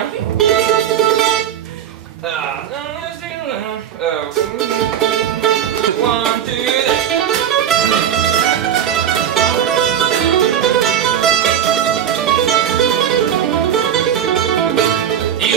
You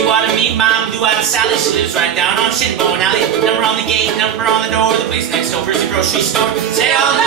wanna meet mom, blue eyed Sally? She lives right down on Shinbone Alley. Number on the gate, number on the door. The place next door is a grocery store. Say all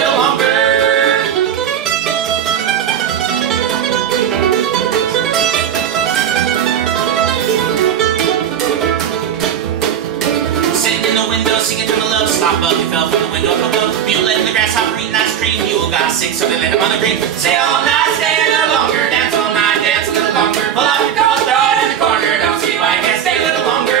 my up, you fell from the window above. Mule in the grasshopper eating ice cream. Mule got sick, so they let him on the green. Stay all night, stay a little longer. Dance all night, dance a little longer. Pull out your coat, throw it in the corner. Don't see why I can't stay a little longer.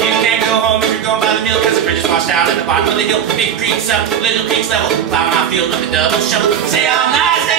You can't go home if you're going by the mill Cause the bridge is washed out at the bottom of the hill Big creeks up, little creeks level Plowing our field with a double shovel Stay all night,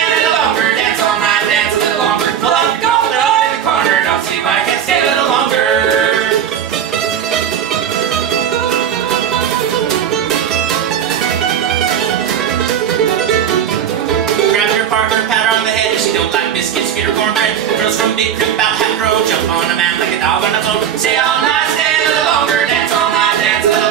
biscuits, feed cornbread Girls from Big Creek about half grow Jump on a man like a dog on a bone Say all night,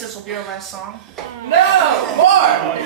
this will be our last song. No! More!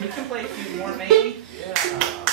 We can play a few more maybe. Yeah.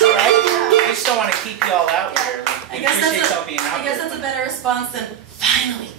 Alright. We just don't want to keep you all out here. I guess appreciate that's y'all a, being I guess that's a better response than finally.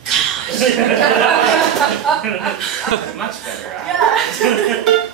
Much better. uh,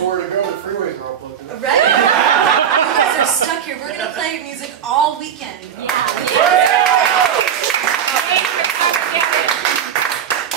More to go, the freeways are all plugged in. Right? you guys are stuck here. We're gonna play music all weekend.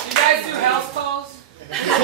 You guys do house calls?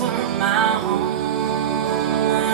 Were my home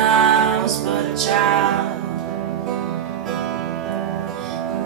I was but a child.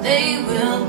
They will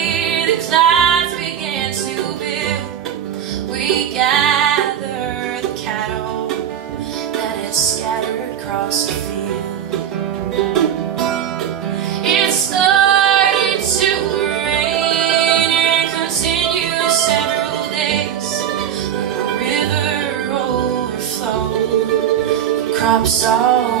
the crops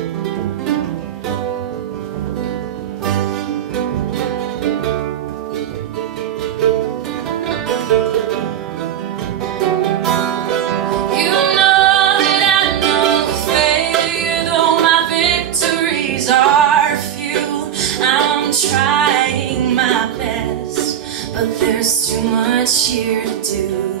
here to do.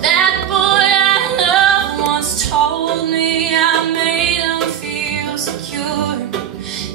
That boy I love once told me I made him feel secure.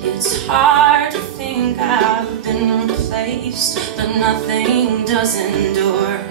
It's hard to think I've been replaced, but nothing does endure.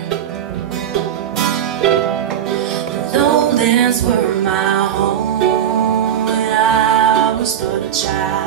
The lowlands were my home when I was but a child.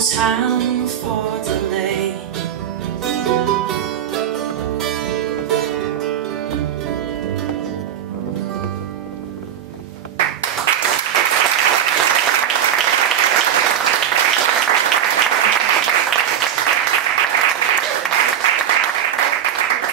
Time for delay.